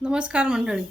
नमस्कार मंडळी.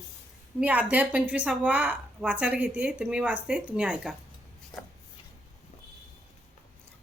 मी अध्याय पंचवीसावा वाचायला घेते. तुम्ही वाचते तुम्ही ऐका.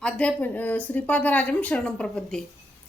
अध्याय पं श्रीपादराजम शरणम प्रपद्ये.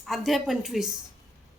अध्याय पंचवीस.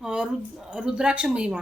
रुद रुद्राक्ष महिमा.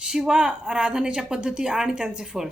शिवा राधनेच्या पद्धती आणि त्यांचे फळ.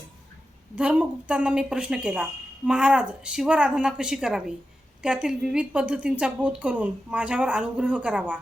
धर्मगुप्तांना मी प्रश्न केला महाराज शिवराधना कशी करावी? त्यातील विविध पद्धतींचा बोध करून माझ्यावर अनुग्रह करावा.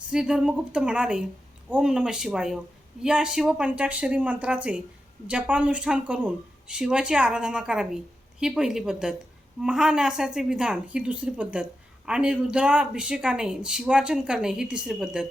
श्री धर्मगुप्त म्हणाले ओम नम शिवाय. या शिवपंचाक्षरी मंत्राचे जपानुष्ठान करून शिवाची आराधना करावी ही पहिली पद्धत. महान्यासाचे विधान ही दुसरी पद्धत. आणि रुद्राभिषेकाने शिवार्चन करणे ही तिसरी पद्धत.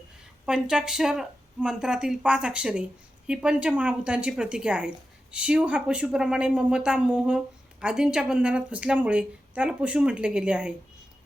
पंचाक्षर मंत्रातील पाच अक्षरे ही पंचमहाभूतांची प्रतीके आहेत. शिव हा पशुप्रमाणे ममता मोह आदींच्या बंधनात फसल्यामुळे त्याला पशु म्हटले गेले आहे.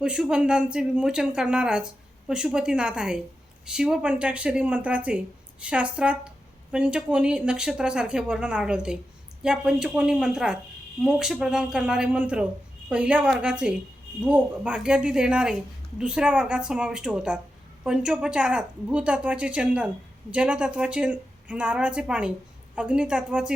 पशुबंधांचे विमोचन करणाराच पशुपतीनाथ आहे. शिवपंचाक्षरी मंत्राचे शास्त्रात पंचकोनी नक्षत्रासारखे वर्णन आढळते. या पंचकोनी मंत्रात मोक्ष प्रदान करणारे मंत्र पहिल्या वर्गाचे भोग भाग्यादी देणारे दुसऱ्या वर्गात समाविष्ट होतात. पंचोपचारात भूतत्वाचे चंदन जलतत्वाचे नारळाचे पाणी अग्नितत्वाचे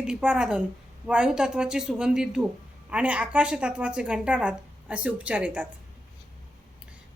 दीपाराधन वायुतत्वाचे सुगंधित धूप आणि आकाशतत्वाचे घंटानाद असे उपचार येतात.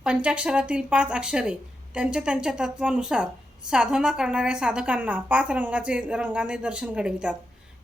पंचाक्षरातील पाच अक्षरे त्यांच्या त्यांच्या तत्वानुसार साधना करणाऱ्या साधकांना पाच रंगाचे रंगाने दर्शन घडवितात.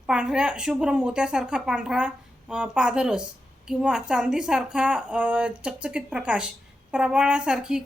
पांढऱ्या शुभ्र मोत्यासारखा पांढरा पादरस किंवा चांदीसारखा चकचकीत प्रकाश प्रवाळासारखी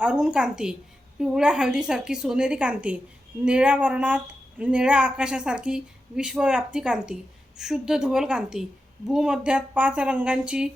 अरुण कांती पिवळ्या हळदीसारखी सोनेरी कांती निळ्या वर्णात निळ्या आकाशासारखी विश्वव्याप्ती कांती शुद्ध धवल कांती भूमध्यात पाच रंगांची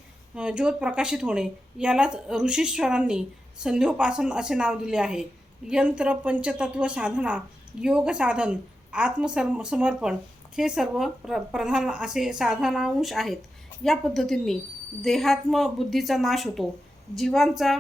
ज्योत प्रकाशित होणे यालाच ऋषीश्वरांनी संध्योपासन असे नाव दिले आहे. यंत्र पंचतत्व साधना योग साधन आत्मसम समर्पण हे सर्व प्र प्रधान असे साधनांश आहेत. या पद्धतींनी देहात्म बुद्धीचा नाश होतो. जीवांचा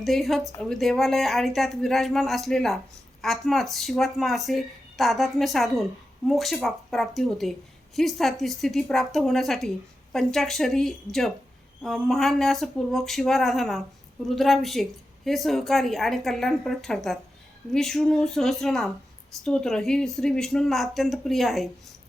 देहच देवालय आणि त्यात विराजमान असलेला आत्माच शिवात्मा असे तादात्म्य साधून मोक्ष प्राप प्राप्ती होते. ही स्थाती स्थिती प्राप्त होण्यासाठी पंचाक्षरी जप महान्यासपूर्वक शिवाराधना रुद्राभिषेक हे सहकारी आणि कल्याणप्रद ठरतात. विष्णू सहस्रनाम स्तोत्र ही श्री विष्णूंना अत्यंत प्रिय आहे.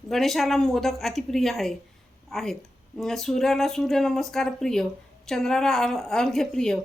गणेशाला मोदक अतिप्रिय आहे आहेत. सूर्याला सूर्यनमस्कार प्रिय चंद्राला अर अर्घ्य प्रिय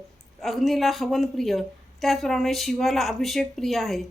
अग्नीला हवन प्रिय त्याचप्रमाणे शिवाला अभिषेक प्रिय आहे.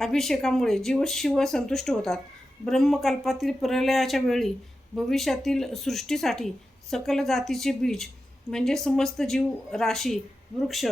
अभिषेकामुळे जीव शिव संतुष्ट होतात. ब्रह्मकल्पातील प्रलयाच्या वेळी भविष्यातील सृष्टीसाठी सकल जातीचे बीज म्हणजे समस्त जीव राशी वृक्ष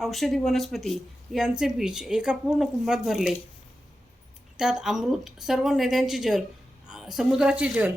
औषधी वनस्पती यांचे बीज एका पूर्ण कुंभात भरले. त्यात अमृत सर्व नद्यांचे जल समुद्राचे जल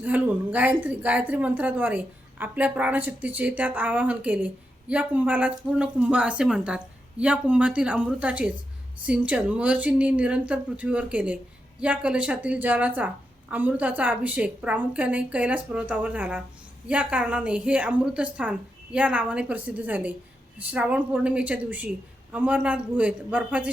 घालून गायत्री गायत्री मंत्राद्वारे आपल्या प्राणशक्तीचे त्यात आवाहन केले. या कुंभालाच पूर्ण कुंभ असे म्हणतात. या कुंभातील अमृताचेच सिंचन महर्षींनी निरंतर पृथ्वीवर केले. या कलशातील जलाचा अमृताचा अभिषेक प्रामुख्याने कैलास पर्वतावर झाला. या कारणाने हे अमृतस्थान या नावाने प्रसिद्ध झाले. श्रावण पौर्णिमेच्या दिवशी अमरनाथ गुहेत बर्फाचे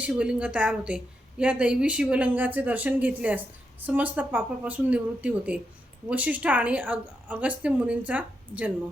शिवलिंग तयार होते. या दैवी शिवलिंगाचे दर्शन घेतल्यास समस्त पापापासून निवृत्ती होते. वशिष्ठ आणि अग अगस्त्य मुनींचा जन्म.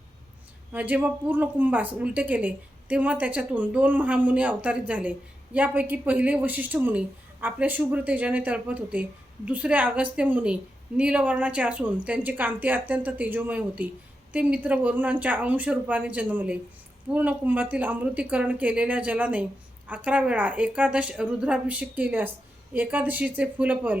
जेव्हा पूर्ण कुंभास उलटे केले तेव्हा त्याच्यातून दोन महामुनी अवतारित झाले. यापैकी पहिले वशिष्ठ मुनी आपल्या शुभ्र तेजाने तळपत होते. दुसरे अगस्त्य मुनी नीलवर्णाचे असून त्यांची कांती अत्यंत तेजोमय होती. ते मित्र वरुणांच्या अंश रूपाने जन्मले. पूर्ण कुंभातील अमृतीकरण केलेल्या जलाने अकरा वेळा एकादश रुद्राभिषेक केल्यास एकादशीचे फुलफल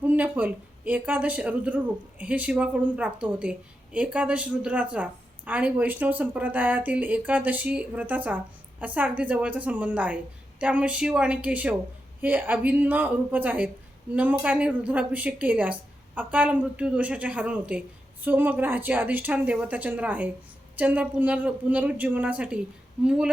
पुण्यफल एकादश रुद्ररूप हे शिवाकडून प्राप्त होते. एकादश रुद्राचा आणि वैष्णव संप्रदायातील एकादशी व्रताचा असा अगदी जवळचा संबंध आहे. त्यामुळे शिव आणि केशव हे अभिन्न रूपच आहेत. नमकाने रुद्राभिषेक केल्यास अकाल मृत्यू दोषाचे हरण होते. सोमग्रहाचे अधिष्ठान देवता चंद्र आहे. चंद्र पुनर पुनरुज्जीवनासाठी मूल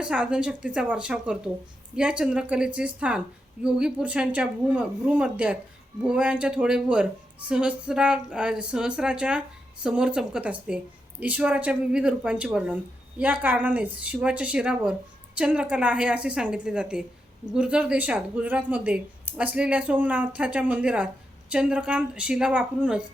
साधनशक्तीचा वर्षाव करतो. या चंद्रकलेचे स्थान योगी पुरुषांच्या भूम भ्रूमध्यात भुवयांच्या थोडे वर सहस्रा सहस्राच्या समोर चमकत असते. ईश्वराच्या विविध रूपांचे वर्णन. या कारणानेच शिवाच्या शिरावर चंद्रकला आहे असे सांगितले जाते. गुर्जर देशात गुजरातमध्ये असलेल्या सोमनाथाच्या मंदिरात चंद्रकांत शिला वापरूनच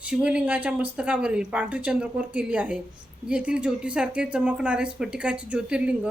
शिवलिंगाच्या मस्तकावरील पांढरी चंद्रकोर केली आहे. येथील ज्योतीसारखे चमकणारे स्फटिकाचे ज्योतिर्लिंग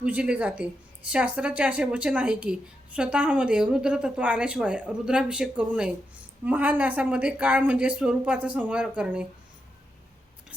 पूजिले जाते. शास्त्राचे असे वचन आहे की स्वतःमध्ये रुद्र तत्व आल्याशिवाय रुद्राभिषेक करू नये. महान्यासामध्ये काळ म्हणजे स्वरूपाचा संहार करणे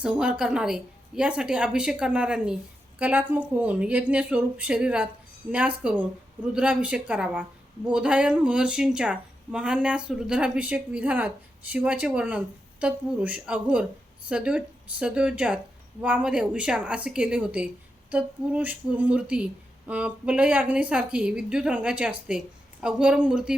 संहार करणारे. यासाठी अभिषेक करणाऱ्यांनी कलात्मक होऊन यज्ञ स्वरूप शरीरात न्यास करून रुद्राभिषेक करावा. बोधायन महर्षींच्या महान्यास रुद्राभिषेक विधानात शिवाचे वर्णन तत्पुरुष अघोर सदो सदोजात वामदेव विशाल असे केले होते. तत्पुरुष मूर्ती अं, पलयाग्नीसारखी विद्युत रंगाची असते. अघोर मूर्ती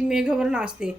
मेघवर्ण असते.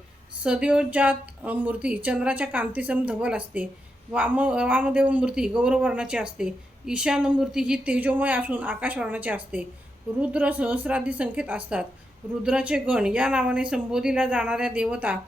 सदोजात मूर्ती चंद्राच्या कांतीसम धवल असते. वाम वामदेव मूर्ती गौरवर्णाची असते. ईशान मूर्ती ही तेजोमय असून आकाशवर्णाची असते. रुद्र सहस्रादी संख्येत असतात. रुद्राचे गण या नावाने संबोधिल्या जाणाऱ्या देवता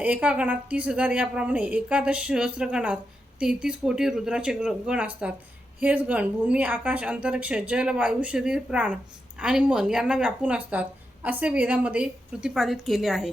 एका गणात तीस हजार याप्रमाणे एकादश सहस्र गणात तेहतीस कोटी रुद्राचे ग्र- गण असतात. हेच गण भूमी आकाश अंतरिक्ष जल वायू शरीर प्राण आणि मन यांना व्यापून असतात असे वेदामध्ये प्रतिपादित केले आहे.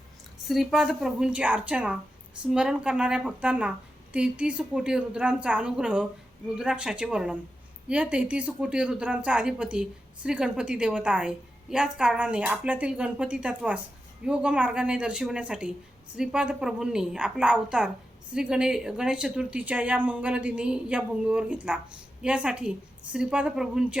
श्रीपाद प्रभूंची अर्चना स्मरण करणाऱ्या भक्तांना तेहतीस कोटी रुद्रांचा अनुग्रह रुद्राक्षाचे वर्णन. या तेहतीस कोटी रुद्रांचा अधिपती श्री गणपती देवता आहे. याच कारणाने आपल्यातील गणपती तत्वास योग मार्गाने दर्शविण्यासाठी श्रीपाद प्रभूंनी आपला अवतार श्री गणे गणेश चतुर्थीच्या या मंगलदिनी या भूमीवर घेतला. यासाठी श्रीपाद प्रभूंची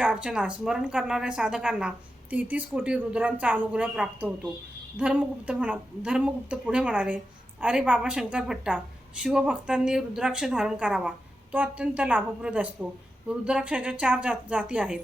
अर्चना स्मरण करणाऱ्या साधकांना तेहतीस कोटी रुद्रांचा अनुग्रह प्राप्त होतो. धर्मगुप्त म्हणा धर्मगुप्त पुढे म्हणाले अरे बाबा शंकर भट्टा शिवभक्तांनी रुद्राक्ष धारण करावा. तो अत्यंत लाभप्रद असतो. रुद्राक्षाच्या चार जात जाती आहेत.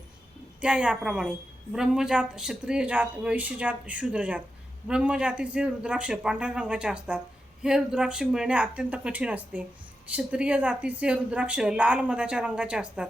त्या याप्रमाणे. ब्रह्मजात क्षत्रियजात वैश्यजात शूद्रजात. ब्रह्मजातीचे रुद्राक्ष पांढऱ्या रंगाचे असतात. हे रुद्राक्ष मिळणे अत्यंत कठीण असते. क्षत्रिय जातीचे रुद्राक्ष लाल मधाच्या रंगाचे असतात.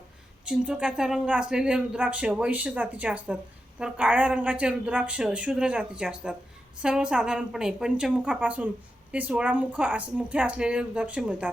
चिंचोक्याचा रंग असलेले रुद्राक्ष वैश्य जातीचे असतात. तर काळ्या रंगाचे रुद्राक्ष शूद्र जातीचे असतात. सर्वसाधारणपणे पंचमुखापासून ते सोळामुख अस मुखे असलेले रुद्राक्ष मिळतात.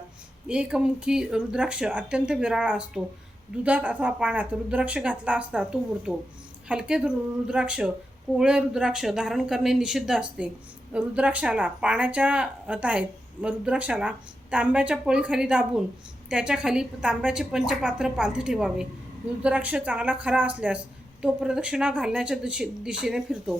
एकमुखी रुद्राक्ष अत्यंत विराळा असतो. दुधात अथवा पाण्यात रुद्राक्ष घातला असता तो उडतो हलके रुद्राक्ष कोवळे रुद्राक्ष धारण करणे निषिद्ध असते. रुद्राक्षाला पाण्याच्या अत आहेत रुद्राक्षाला तांब्याच्या पळीखाली दाबून त्याच्याखाली तांब्याचे पंचपात्र पालथे ठेवावे. रुद्राक्ष चांगला खरा असल्यास तो प्रदक्षिणा घालण्याच्या दिशे दिशेने फिरतो.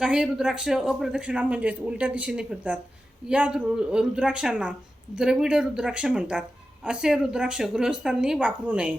काही रुद्राक्ष अप्रदक्षिणा म्हणजेच उलट्या दिशेने फिरतात. या रु- रुद्राक्षांना द्रविड रुद्राक्ष म्हणतात. असे रुद्राक्ष गृहस्थांनी वापरू नये.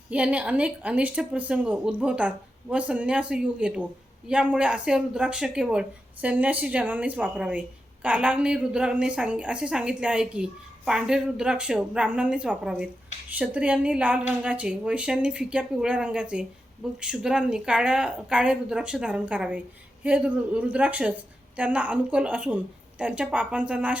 याने अनेक अनिष्ट प्रसंग उद्भवतात व संन्यास योग येतो. यामुळे असे रुद्राक्ष केवळ संन्यासी जनानेच वापरावे. कालाग्नी रुद्राने सांग असे सांगितले आहे की पांढरे रुद्राक्ष ब्राह्मणांनीच वापरावेत. क्षत्रियांनी लाल रंगाचे वैश्यांनी फिक्या पिवळ्या रंगाचे व क्षुद्रांनी काळ्या काळे रुद्राक्ष धारण करावे. हे रु रुद्राक्षच त्यांना अनुकूल असून त्यांच्या पापांचा नाश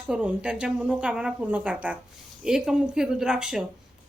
करून त्यांच्या मनोकामना पूर्ण करतात. एकमुखी रुद्राक्ष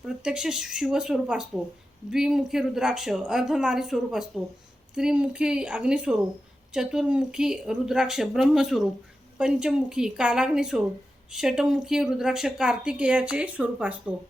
प्रत्यक्ष शिवस्वरूप असतो. द्विमुखी रुद्राक्ष अर्धनारी स्वरूप असतो. त्रिमुखी अग्निस्वरूप चतुर्मुखी रुद्राक्ष ब्रह्मस्वरूप पंचमुखी कालाग्नी स्वरूप षटमुखी रुद्राक्ष कार्तिकेयाचे स्वरूप असतो.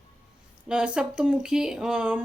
सप्तमुखी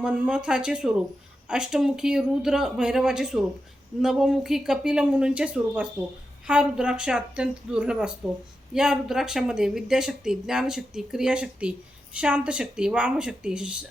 मन्मथाचे स्वरूप अष्टमुखी रुद्र भैरवाचे स्वरूप नवमुखी कपिल मुनींचे स्वरूप असतो. हा रुद्राक्ष अत्यंत दुर्लभ असतो. या रुद्राक्षामध्ये विद्याशक्ती ज्ञानशक्ती क्रियाशक्ती शांतशक्ती वामशक्ती श-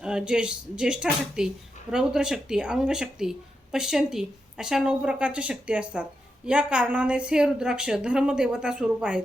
ज्येष्ठाशक्ती रौद्रशक्ती अंगशक्ती पश्यंती अशा नऊ प्रकारच्या शक्ती असतात. या कारणानेच हे रुद्राक्ष धर्मदेवता स्वरूप आहेत.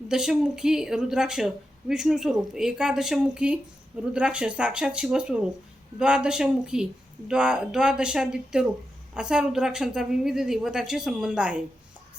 दशमुखी रुद्राक्ष विष्णू स्वरूप एकादशमुखी रुद्राक्ष साक्षात शिवस्वरूप द्वादशमुखी द्वा द्वादशादित्यरूप असा रुद्राक्षांचा विविध देवताचे संबंध आहे.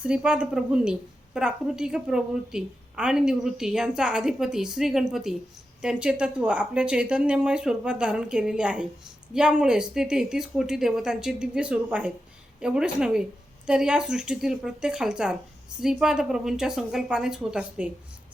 श्रीपाद प्रभूंनी प्राकृतिक प्रवृत्ती आणि निवृत्ती यांचा अधिपती श्री गणपती त्यांचे तत्व आपल्या चैतन्यमय स्वरूपात धारण केलेले आहे. यामुळेच ते तेहतीस कोटी देवतांचे दिव्य स्वरूप आहेत. एवढेच नव्हे तर या सृष्टीतील प्रत्येक हालचाल श्रीपाद प्रभूंच्या संकल्पानेच होत असते.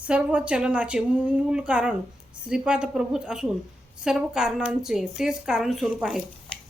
सर्व चलनाचे मूल कारण श्रीपाद प्रभूच असून सर्व कारणांचे तेच कारण स्वरूप आहेत.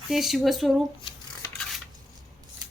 ते शिवस्वरूप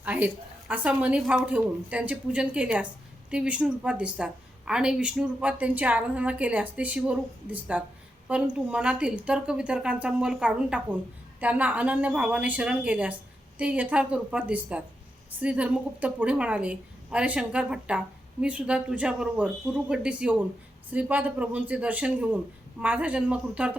आहेत असा मनीभाव ठेवून त्यांचे पूजन केल्यास ते विष्णू रूपात दिसतात आणि विष्णू रूपात त्यांची आराधना केल्यास ते शिवरूप दिसतात. परंतु मनातील तर्कवितर्कांचा मल काढून टाकून त्यांना अनन्य भावाने शरण गेल्यास ते यथार्थ रूपात दिसतात. श्री धर्मगुप्त पुढे म्हणाले अरे शंकर भट्टा मी सुद्धा तुझ्याबरोबर कुरुगड्डीस येऊन श्रीपाद प्रभूंचे दर्शन घेऊन माझा जन्म कृतार्थ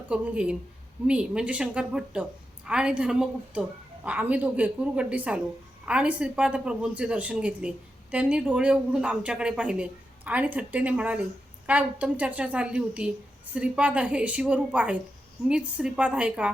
करून घेईन. मी म्हणजे शंकर भट्ट आणि धर्मगुप्त आम्ही दोघे कुरुगड्डीस आलो आणि श्रीपाद प्रभूंचे दर्शन घेतले. त्यांनी डोळे उघडून आमच्याकडे पाहिले आणि थट्टेने म्हणाले काय उत्तम चर्चा चालली होती. श्रीपाद हे शिवरूप आहेत. मीच श्रीपाद आहे का?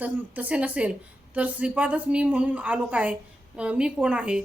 त तसे नसेल. तर श्रीपादच मी म्हणून आलो काय? मी कोण आहे?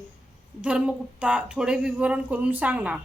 धर्मगुप्ता थोडे विवरण करून सांग ना.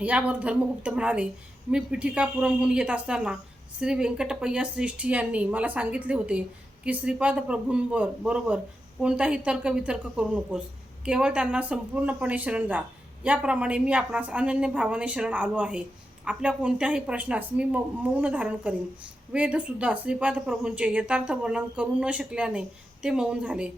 यावर धर्मगुप्त म्हणाले मी पिठिकापुरमहून येत असताना श्री व्यंकटपय्या श्रेष्ठी यांनी मला सांगितले होते की श्रीपाद प्रभूंवर बरोबर कोणताही तर्कवितर्क करू नकोस. केवळ त्यांना संपूर्णपणे शरण जा. याप्रमाणे मी आपणास अनन्य भावाने शरण आलो आहे. आपल्या कोणत्याही प्रश्नास मी म मौन धारण करीन. वेदसुद्धा श्रीपाद प्रभूंचे यथार्थ वर्णन करू न शकल्याने ते मौन झाले.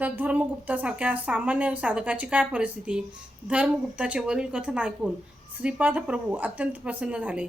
तर धर्मगुप्तासारख्या सामान्य साधकाची काय परिस्थिती? धर्मगुप्ताचे वरील कथन ऐकून श्रीपाद प्रभू अत्यंत प्रसन्न झाले.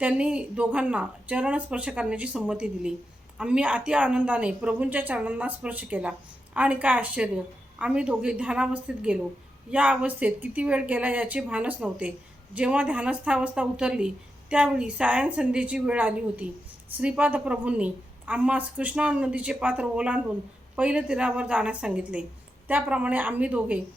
त्यांनी दोघांना चरणस्पर्श करण्याची संमती दिली. आम्ही अति आनंदाने प्रभूंच्या चरणांना स्पर्श केला. आणि काय आश्चर्य! आम्ही दोघे ध्यानावस्थेत गेलो. या अवस्थेत किती वेळ गेला याचे भानच नव्हते. जेव्हा ध्यानस्थावस्था उतरली त्यावेळी सायन संध्येची वेळ आली होती. श्रीपाद प्रभूंनी आम्हास कृष्णा नदीचे पात्र ओलांडून पहिले तीरावर जाण्यास सांगितले. त्याप्रमाणे आम्ही दोघे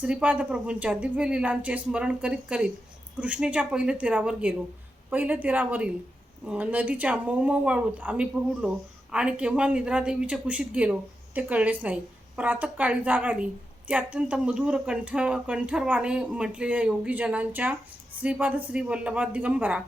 श्रीपाद प्रभूंच्या दिव्य लिलांचे स्मरण करीत करीत कृष्णेच्या पहिले तीरावर गेलो. पहिले तीरावरील नदीच्या मऊ वाळूत आम्ही पोहडलो आणि केव्हा निद्रादेवीच्या कुशीत गेलो ते कळलेच नाही. प्रातःकाळी जाग आली. ते अत्यंत मधुर कंठ कंठरवाने म्हटलेल्या योगीजनांच्या श्रीपाद श्री वल्लभा दिगंबरा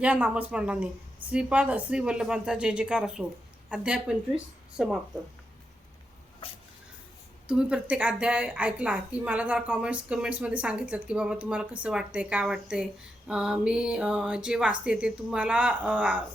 या नामस्मरणाने श्रीपाद श्री वल्लभांचा जय जयकार असो. अध्याय पंचवीस समाप्त. तुम्ही प्रत्येक अध्याय ऐकला की मला जरा कॉमेंट्स कमेंट्समध्ये सांगितलं की बाबा तुम्हाला कसं वाटतंय काय वाटतंय? अं, मी जे वाचते ते तुम्हाला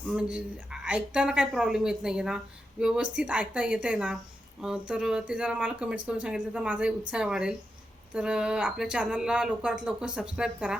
म्हणजे ऐकताना काय प्रॉब्लेम येत नाही आहे ना? व्यवस्थित ऐकता येत आहे ना? तर ते जरा मला कमेंट्स करून सांगितलं तर माझाही उत्साह वाढेल. तर आपल्या चॅनलला लवकरात लवकर सबस्क्राईब करा.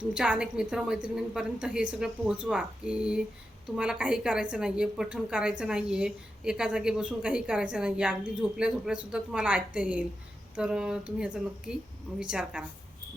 तुमच्या अनेक मित्रमैत्रिणींपर्यंत हे सगळं पोहोचवा की तुम्हाला काही करायचं नाही आहे पठण करायचं नाही आहे एका जागी बसून काही करायचं नाही आहे अगदी झोपल्या झोपल्यासुद्धा तुम्हाला ऐकता येईल. तर तुम्ही याचा नक्की विचार करा.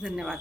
धन्यवाद.